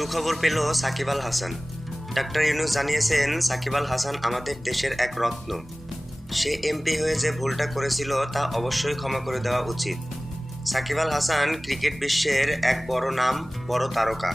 সুখবর পেল সাকিব আল হাসান। ডাক্তার ইউনুস জানিয়েছেন, সাকিব আল হাসান আমাদের দেশের এক রত্ন। সে এমপি হয়ে যে ভুলটা করেছিল তা অবশ্যই ক্ষমা করে দেওয়া উচিত। সাকিব আল হাসান ক্রিকেট বিশ্বের এক বড় নাম, বড় তারকা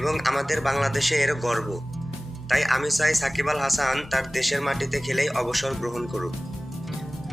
এবং আমাদের বাংলাদেশের গর্ব। তাই আমি চাই সাকিব আল হাসান তার দেশের মাটিতে খেলেই অবসর গ্রহণ করুক।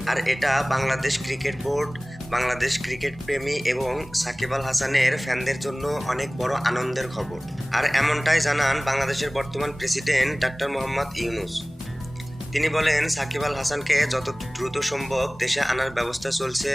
আর এটা Bangladesh cricket board, Bangladesh cricket প্রেমী এবং সাকিব আল হাসানের ফ্যানদের জন্য অনেক বড় আনন্দের খবর। আর এমনটাই জানান বাংলাদেশের বর্তমান প্রেসিডেন্ট ডাক্তার মোহাম্মদ ইউনুস। তিনি বলেন, সাকিব আল হাসানকে যত দ্রুত সম্ভব দেশে আনার ব্যবস্থা চলছে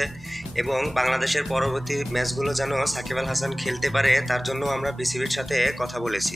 এবং বাংলাদেশের পরবর্তী ম্যাচগুলো যেন সাকিব আল হাসান খেলতে পারে, তার জন্য আমরা বিসিবির সাথে কথা বলেছি।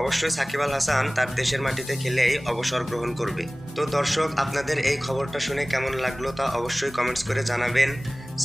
অবশ্যই সাকিব আল হাসান তার দেশের মাটিতে খেলেই অবসর গ্রহণ করবে। তো দর্শক, আপনাদের এই খবরটা শুনে কেমন লাগল তা অবশ্যই কমেন্টস করে জানাবেন।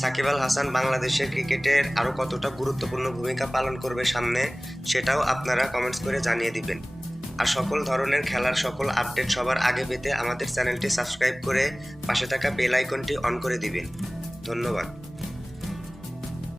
সাকিব আল হাসান বাংলাদেশের ক্রিকেটের আরও কতটা গুরুত্বপূর্ণ ভূমিকা পালন করবে সামনে, সেটাও আপনারা কমেন্টস করে জানিয়ে দিবেন। আর সকল ধরনের খেলার সকল আপডেট সবার আগে পেতে আমাদের চ্যানেলটি সাবস্ক্রাইব করে পাশে থাকা বেল আইকনটি অন করে দিবেন। ধন্যবাদ।